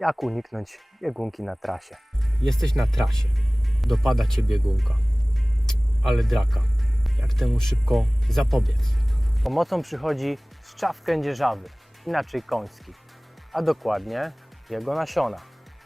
jak uniknąć biegunki na trasie. Jesteś na trasie. Dopada cię biegunka. Ale draka. Jak temu szybko zapobiec? Pomocą przychodzi szczaw kędzierzawy, inaczej koński, a dokładnie jego nasiona.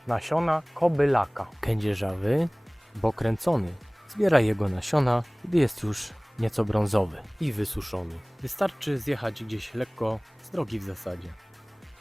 Nasiona kobylaka. Kędzierzawy, bo kręcony. Zbiera jego nasiona, gdy jest już nieco brązowy i wysuszony. Wystarczy zjechać gdzieś lekko z drogi w zasadzie.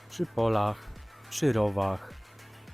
Przy polach, przy rowach.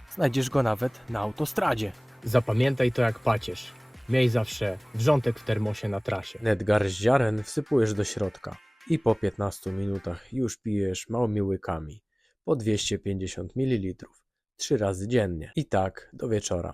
Znajdziesz go nawet na autostradzie. Zapamiętaj to jak pacierz. Miej zawsze wrzątek w termosie na trasie. Net garść ziaren wsypujesz do środka i po 15 minutach już pijesz małymi łykami po 250 ml trzy razy dziennie i tak do wieczora.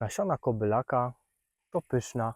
Nasiona kobylaka to pyszna,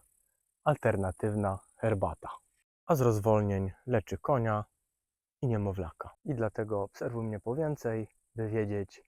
alternatywna herbata. A z rozwolnień leczy konia i niemowlaka. I dlatego obserwuj mnie po więcej, by wiedzieć,